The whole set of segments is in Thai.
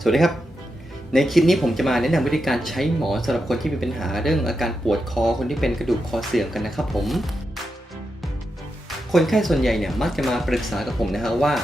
สวัสดีครับ ในคลิปนี้ผมจะมาแนะนำวิธีการใช้หมอนสำหรับคนที่มีปัญหาเรื่องอาการปวดคอคนที่เป็นกระดูกคอเสื่อมกันนะครับผม คนไข้ส่วนใหญ่เนี่ยมักจะมาปรึกษากับผมนะฮะว่า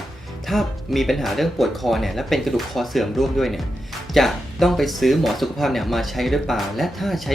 ถ้ามีปัญหาเรื่องปวดคอเนี่ยและเป็นกระดูกคอเสื่อมร่วมด้วยเนี่ยจะต้องไปซื้อหมอนสุขภาพเนี่ยมาใช้หรือเปล่า และถ้าใช้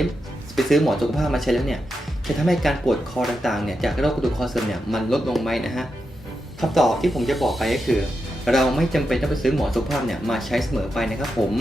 ไปซื้อหมอนสุขภาพมาใช้แล้วเนี่ยจะทำให้การปวดคอต่างๆเนี่ยจากโรคกระดูกคอเสื่อมเนี่ยมันลดลงไหมนะฮะคำตอบที่ผมจะบอกไปก็คือ เราไม่จำเป็นต้องไปซื้อหมอนสุขภาพเนี่ยมาใช้เสมอไปนะครับผม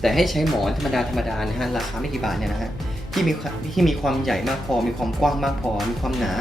แต่ให้ใช้หมอนธรรมดาธรรมดานะฮะราคาไม่กี่บาทเนี่ยนะฮะที่มีที่มีความใหญ่มากพอ มีความกว้างมากพอ มีความหนา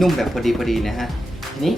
นุ่มแบบพอดีพอดีนะฮะทีนี้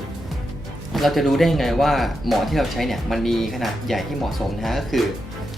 เราจะรู้ได้ไงว่าหมอนที่เราใช้เนี่ยมันมีขนาดใหญ่ที่เหมาะสมนะฮะก็คือ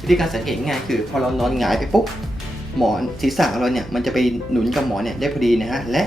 วิธีการสังเกตง่ายคือพอเรานอนหงายไปปุ๊บหมอนศีรษะเราเนี่ยมันจะไปหนุนกับหมอนเนี่ยได้พอดีนะฮะและ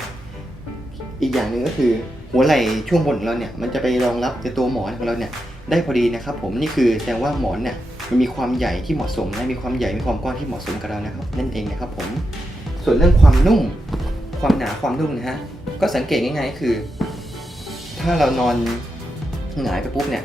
อีกอย่างหนึ่งก็คือหัวไหล่ช่วงบนของเราเนี่ยมันจะไปรองรับตัวหมอนของเราเนี่ย ได้พอดีนะครับผมนี่คือแสดงว่าหมอนเนี่ยมันมีความใหญ่ที่เหมาะสมนะมีความใหญ่มีความกว้างที่เหมาะสมกับเรานะครับนั่นเองนะครับผมส่วนเรื่องความนุ่ม ความหนาความนุ่มนะฮะก็สังเกตง่ายๆคือ ถ้าเรานอนหงายไปปุ๊บเนี่ย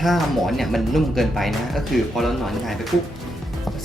ถ้าหมอนเนี่ยมันนุ่มเกินไปนะก็คือพอเรานอนหงายไปปุ๊บ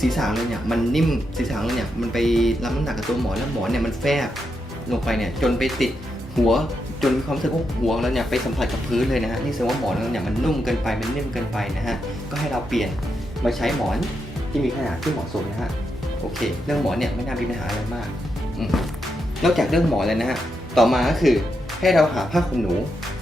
ศีรษะเราเนี่ยมันนิ่มศีรษะเราเนี่ยมันไปรับน้ำหนักกับตัวหมอนแล้วหมอนเนี่ยมันแฟบลงไปเนี่ยจนไปติด หัวจนมีความรู้สึกว่าหัวเราเนี่ยไปสัมผัสกับพื้นเลยนะฮะนี่แสดงว่าหมอนเราเนี่ยมันนุ่มเกินไปมันนิ่มเกินไปนะฮะก็ให้เราเปลี่ยนมาใช้หมอนที่มีขนาดที่เหมาะสมนะฮะโอเค เรื่องหมอนเนี่ยไม่น่ามีปัญหาอะไรมากนอกจากเรื่องหมอนแล้วนะฮะต่อมาก็คือให้เราหาผ้าขนหนู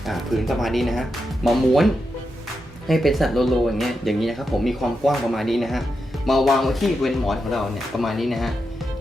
อ่าผืนประมาณนี้นะฮะมาม้วนให้เป็นสัตว์โลโลอย่างเงี้ยอย่างนี้นะครับผมมีความกว้างประมาณนี้นะฮะมาวางไว้ที่บริเวณหมอนของเราเนี่ยประมาณนี้นะฮะ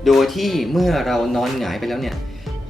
โดยที่เมื่อเรานอนหงายไปแล้วเนี่ย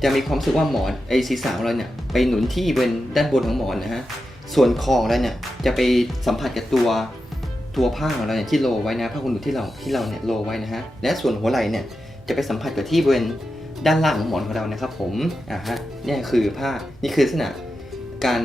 จะมีความรู้สึกว่าหมอนไอศีรษะของเราเนี่ยไปหนุนที่บนด้านบนของหมอนนะฮะส่วนคอของเราเนี่ยจะไปสัมผัสกับตัวตัวผ้าของเราเนี่ยที่โลไว้นะผ้าขนหนูที่เราที่เราเนี่ยโลไว้นะฮะและส่วนหัวไหล่เนี่ยจะไปสัมผัสกับที่บริเวณด้านล่างของหมอนของเรานะครับ ผมอ่าฮะนี่คือผ้านี่คือลักษณะการ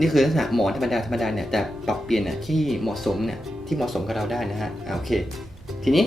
นี่คือลักษณะหมอนธรรมดาธรรมดาเนี่ยแต่ปรับเปลี่ยนเนี่ยที่เหมาะสมเนี่ยที่เหมาะสมกับเราได้นะฮะอ่าโอเค ทีนี้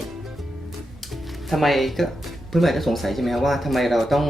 ทำไมก็เพื่อนๆก็สงสัยใช่ไหมครับว่าทำไมเราต้อง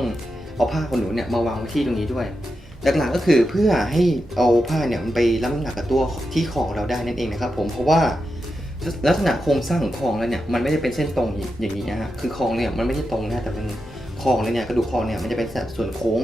เอาผ้าขนหนูเนี่ยมาวางไว้ที่ตรงนี้ด้วยหลักๆก็คือเพื่อให้เอาผ้าเนี่ยมันไปรับน้ำหนักกับตัวที่ของเราได้นั่นเองนะครับผมเพราะว่าลักษณะโครงสร้างของคองแล้วเนี่ยมันไม่ได้เป็นเส้นตรงอย่างนี้นะฮะคือคองเนี่ยมันไม่ใช่ตรงนะแต่มันคองเลยเนี่ยกระดูกคอเนี่ยมันจะเป็นส่วนโค้ง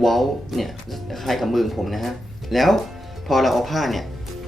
เว้าเนี่ยคล้ายกับมือผมนะฮะแล้วพอเราเอาผ้าเนี่ย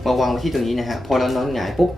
มาวางไว้ที่ตรงนี้นะฮะพอเรานอนหงายปุ๊บ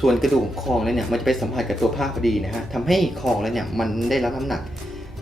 ส่วนกระดูกคองแล้วเนี่ยมันจะไปสัมผัสกับตัวผ้าพอดีนะฮะทำให้คองแล้วเนี่ยมันได้รับน้ำหนัก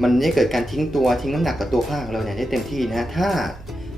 มันได้เกิดการทิ้งตัวทิ้งน้ำหนักกับตัวผ้าของเราเนี่ยได้เต็มที่นะฮะถ้า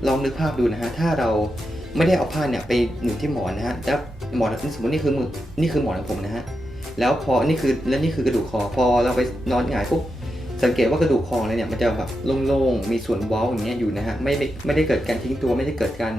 ลองนึกภาพดูนะฮะถ้าเราไม่ได้เอาผ้าเนี่ยไปหนุนที่หมอนนะฮะแล้วหมอนสมมตินี่คือมือนี่คือหมอนของผมนะฮะแล้วพอนี่คือแล้วนี่คือกระดูกคอพอเราไปนอนหงายปุ๊บสังเกตว่ากระดูกคอเลยเนี่ยมันจะแบบโล่งๆมีส่วนว้าอย่างเงี้ยอยู่นะฮะไม่ไม่ไม่ได้เกิดการทิ้งตัวไม่ได้เกิดการ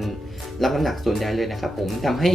รับน้ำหนักส่วนใดเลยนะครับผมทำให้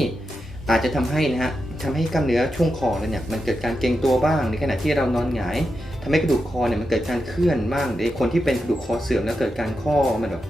อาจจะทำให้นะฮะ ทำให้กล้ามเนื้อช่วงคอเนี่ยมันเกิดการเกร็งตัวบ้างในขณะที่เรานอนหงายทำให้กระดูกคอเนี่ยมันเกิดการเคลื่อนบ้างในคนที่เป็นกระดูกคอเสื่อมแล้วเกิดการข้อมันแบบ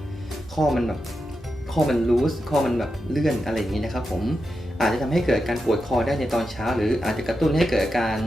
ข้อมันแบบข้อมันลูสข้อมันแบบเลื่อนอะไรอย่างนี้นะครับผมอาจจะทำให้เกิดการปวดคอได้ในตอนเช้า หรืออาจจะกระตุ้นให้เกิดการ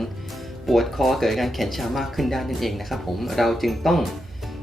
ปวดคอเกิดการแขนชามากขึ้นได้นั่นเองนะครับผมเราจึงต้อง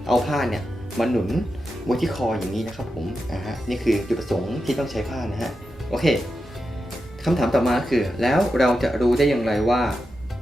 เอาผ้าเนี่ยมาหนุนไว้ที่คออย่างนี้นะครับผมอ่าฮะนี่คือจุดประสงค์ที่ต้องใช้ผ้านะฮะโอเค คำถามต่อมาคือ แล้วเราจะรู้ได้อย่างไรว่า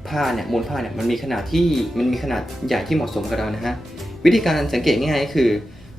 ผ้าเนี่ยมวลผ้าเนี่ยมันมีขนาดที่มันมีขนาดใหญ่ที่เหมาะสมกับเรานะฮะวิธีการสังเกตง่ายๆก็คือ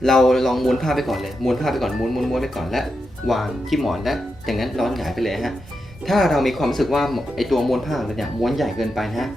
เราลองม้วนผ้าไปก่อนเลยม้วนผ้าไปก่อนม้วนม้วนม้วนไปก่อนและวางที่หมอนและจากนั้นร้อนหงายไปเลยฮะถ้าเรามีความรู้สึกว่าไอตัวม้วนผ้าเราเนี่ยม้วนใหญ่เกินไปนะฮะ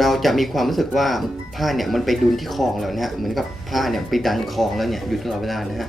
เราจะมีความรู้สึกว่าผ้าเนี่ยมันไปดุลที่คองเราเนะฮะเหมือนกับผ้าเนี่ยไปดันคอของเราเนี่ยอยู่ตลอดเวลานะฮะ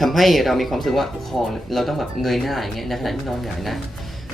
ทำให้เรามีความรู้สึกว่าคอเราต้องแบบเงยหน้าอย่างเงี้ยในขณะที่นอนหงายนะ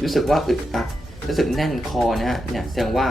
รู้สึกว่าอึดอัดรู้สึกแน่นคอนะฮะเนี่ยแสดงว่า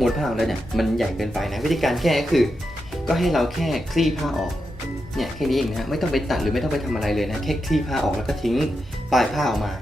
มวลผ้าของเราเนี่ยมันใหญ่เกินไปนะวิธีการแก้ก็คือ ก็ให้เราแค่คลี่ผ้าออกเนี่ยแค่นี้เองนะฮะไม่ต้องไปตัดหรือไม่ต้องไปทำอะไรเลยนะแค่คลี่ผ้าออกแล้วก็ทิ้งปลายผ้าออกมา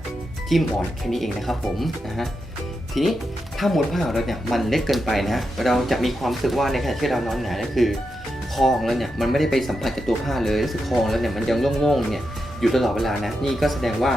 จิ้มอ่อนแค่นี้เองนะครับผมนะฮะทีนี้ถ้ามวลผ้าของเราเนี่ยมันเล็กเกินไปนะฮะเราจะมีความรู้สึกว่าในขณะที่เรานอนหงายก็คือคอของเราเนี่ยมันไม่ได้ไปสัมผัสกับตัวผ้าเลยรู้สึกคอของเราเนี่ยมันยังโล่งๆเนี่ยอยู่ตลอดเวลานะนี่ก็แสดงว่า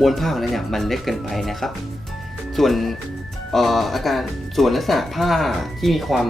มวลผ้าของเราเนี่ยมันเล็กเกินไปนะครับ ส่วนอาการส่วนลักษณะผ้าที่มีความ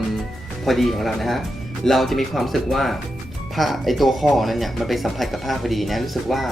พอดีของเรานะฮะเราจะมีความรู้สึกว่าผ้าไอตัวคอของเราเนี่ยมันไปสัมผัสกับผ้าพอดีนะรู้สึกว่า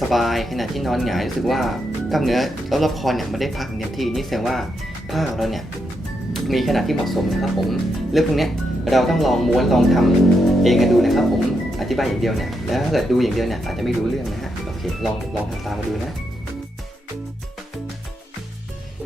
สบายขณะที่นอนหงายรู้สึกว่ากล้ามเนื้อล้วรอบคอเนี่ยไม่ได้พักอย่างเต็มที่นี่แสดงว่าผ้าของเราเนี่ยมีขนาดที่เหมาะสมนะครับผมเรื่องพวกนี้เราต้องลองม้วนลองทำเองกันดูนะครับผมอธิบายอย่างเดียวเนี่ยแล้วถ้าเกิดดูอย่างเดียวเนี่ยอาจจะไม่รู้เรื่องนะฮะ เคลองลองทำตามมาดูนะ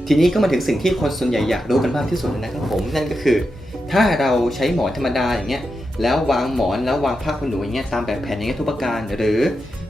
ทีนี้ก็มาถึงสิ่งที่คนส่วนใหญ่อยากรู้กันมากที่สุดนะครับผมนั่นก็คือ ถ้าเราใช้หมอนธรรมดาอย่างเงี้ยแล้ววางหมอนแล้ววางผ้าขนหนูอย่างเงี้ยตามแบบแผนอย่างเงี้ยทุกประการ หรือ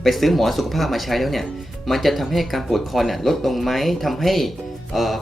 ไปซื้อหมอนสุขภาพมาใช้แล้วเนี่ยมันจะทำให้การปวดคอเนี่ยลดลงไหมทำให้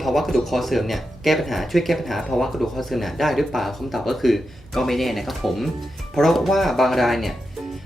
ภาวะกระดูกคอเสื่อมเนี่ยแก้ปัญหาช่วยแก้ปัญหาภาวะกระดูกคอเสื่อมเนี่ยได้หรือเปล่าคำตอบก็คือก็ไม่แน่นะครับผม เพราะว่าบางรายเนี่ย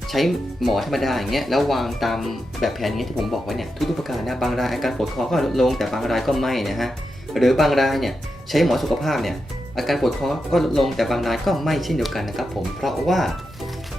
ใช้หมอธรรมดาอย่างเงี้ยแล้ววางตามแบบแผนอย่างเงี้ยที่ผมบอกไว้เนี่ยทุกๆประการนะบางรายอาการปวดคอก็ลดลงแต่บางรายก็ไม่นะฮะหรือบางรายเนี่ยใช้หมอสุขภาพเนี่ยอาการปวดคอก็ลดลงแต่บางรายก็ไม่เช่นเดียวกันนะครับผมเพราะว่า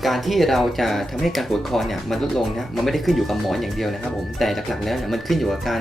การที่เราจะทำให้การปวดคอเนี่ยมันลดลงนะมันไม่ได้ขึ้นอยู่กับหมอนอย่างเดียวนะครับผมแต่หลักๆแล้วเนี่ยมันขึ้นอยู่กับการ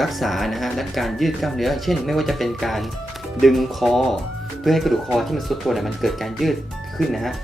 รักษานะฮะและการยืดกล้ามเนื้อ เช่น ไม่ว่าจะเป็นการดึงคอ เพื่อให้กระดูกคอที่มันซุดตัวเนี่ยมันเกิดการยืดขึ้นนะฮะ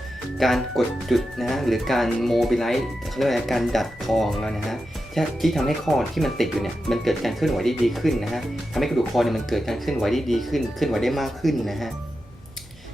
การกดจุดนะฮะหรือการโมบิไลซ์เขาเรียกว่าการดัดคอของเรานะฮะที่ที่ทำให้คอที่มันติดอยู่เนี่ยมันเกิดการเคลื่อนไหวได้ดีขึ้นนะฮะทำให้กระดูกคอเนี่ยมันเกิดการเคลื่อนไหวได้ดีขึ้นเคลื่อนไหวได้มากขึ้นนะฮะ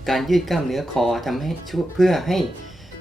การยืดกล้ามเนื้อคอทำให้ช่วยเพื่อให้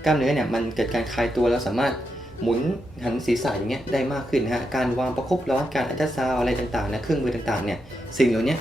กล้ามเนื้อเนี่ยมันเกิดการคลายตัวแล้วสามารถหมุนหันศีรษะอย่างเงี้ยได้มากขึ้นนะฮะการวางประคบร้อนการอัลตราซาวอะไรต่างๆนะเครื่องมือต่างๆเนี่ยสิ่งเหล่านี้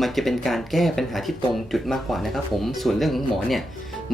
มันจะเป็นการแก้ปัญหาที่ตรงจุดมากกว่านะครับผมส่วนเรื่องของหมอเนี่ย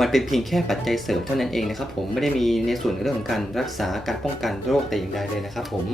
มันเป็นเพียงแค่ปัจจัยเสริมเท่านั้นเองนะครับผมไม่ได้มีในส่วนเรื่องของการรักษาการป้องกันโรคแต่อย่างใดเลยนะครับผม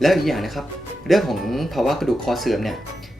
แล้วอีกอย่างนะครับ เรื่องของภาวะกระดูกคอเสื่อมเนี่ย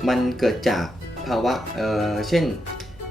มันเกิดจากภาวะเเช่น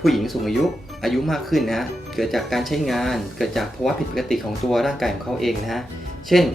ผู้หญิงสูงอายุอายุมากขึ้นนะฮะเกิดจากการใช้งาน เกิดจากภาวะผิดปกติของตัวร่างกายของเขาเองนะฮะเช่น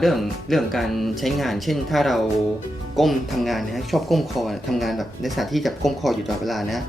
เรื่องเรื่องการใช้งาน เช่น ถ้าเราก้มทำงานนะฮะชอบก้มคอทำงานแบบในสถานที่จะก้มคออยู่ตลอดเวลานะ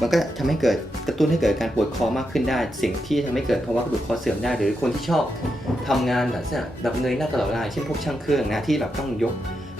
มันก็ทำให้เกิดกระตุ้นให้เกิดการปวดคอมากขึ้นได้ สิ่งที่ทำให้เกิดภาวะกระดูกคอเสื่อมได้ หรือคนที่ชอบทำงานแบบแบบเงยหน้าตลอดเวลาเช่นพวกช่างเครื่องนะที่แบบต้องยก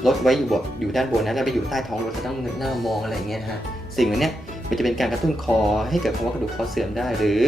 รถไว้อยู่บนอยู่ด้านบนนะแล้วไปอยู่ใต้ท้องรถจะต้องเงยหน้ามองอะไรอย่างเงี้ยนะฮะสิ่งเหล่านี้มันจะเป็นการกระตุ้นคอให้เกิดภาวะกระดูกคอเสื่อมได้ หรือ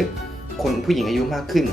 คนผู้หญิงอายุมากขึ้น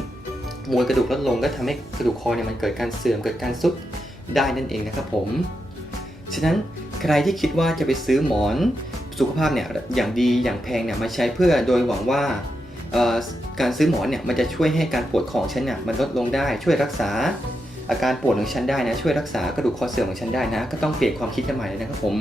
มวลกระดูกลดลงก็ทำให้กระดูกคอเนี่ยมันเกิดการเสื่อมเกิดการซุดได้นั่นเองนะครับผม ฉะนั้นใครที่คิดว่าจะไปซื้อหมอนสุขภาพเนี่ยอย่างดีอย่างแพงเนี่ยมาใช้เพื่อโดยหวังว่าการซื้อหมอนเนี่ยมันจะช่วยให้การปวดของฉันเนี่ยมันลดลงได้ช่วยรักษา อาการปวดของฉันได้นะช่วยรักษากระดูกคอเสื่อมของฉันได้นะ ก็ต้องเปลี่ยนความคิดกันใหม่เลยนะครับผม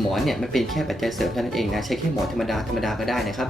หมอนเนี่ยมันเป็นแค่ปัจจัยเสริมเท่านั้นเองนะใช้แค่หมอนธรรมดาธรรมดาก็ได้นะครับ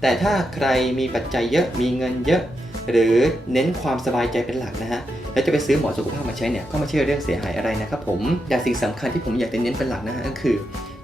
แต่ถ้าใครมีปัจจัยเยอะมีเงินเยอะ หรือเน้นความสบายใจเป็นหลักนะฮะ แล้วจะไปซื้อหมอสุขภาพมาใช้เนี่ยก็ไม่ใช่เรื่องเสียหายอะไรนะครับผม แต่สิ่งสำคัญที่ผมอยากจะเน้นเป็นหลักนะฮะก็คือ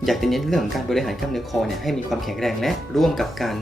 อยากจะเน้นเรื่องการบริหารกล้ามเนื้อคอเนี่ยให้มีความแข็งแรงและร่วมกับการ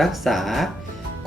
รักษา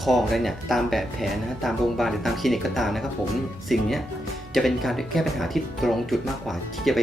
คอองเรเนี่ยตามแบบแผนนะฮะตามโรงพยาบาลหรือตามคลินิกก็ตามนะครับผมสิ่งนี้จะเป็นการแก้ปัญหาที่ตรงจุดมากกว่า ที่จะไป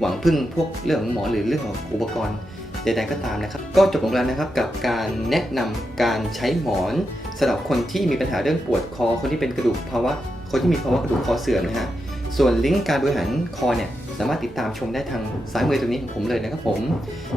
หวังพึ่งพวกเรื่องของหมอหรือเรื่องของอุปกรณ์ ใดๆก็ตามนะครับ ก็จบลงแล้วนะครับกับการแนะนำการใช้หมอนสำหรับคนที่มีปัญหาเรื่องปวดคอ คนที่เป็นกระดูกภาวะ คนที่มีภาวะกระดูกคอเสื่อมนะฮะ ส่วนลิงก์การบริหารคอเนี่ยสามารถติดตามชมได้ทางซ้ายมือตรงนี้ของผมเลยนะครับผม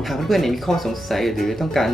หากเพื่อนๆเนี่ยมีข้อสงสัยหรือต้องการ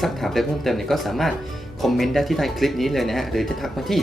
ซักถามอะไรเพิ่มเติมเนี่ยก็สามารถคอมเมนต์ได้ที่ใต้คลิปนี้เลยนะฮะ หรือจะทักมาที่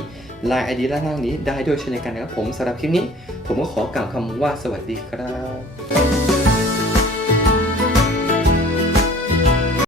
Line ID ด้านล่างนี้ได้ด้วยเช่นกันนะครับผมสำหรับคลิปนี้ ผมก็ขอกล่าวคำว่าสวัสดีครับ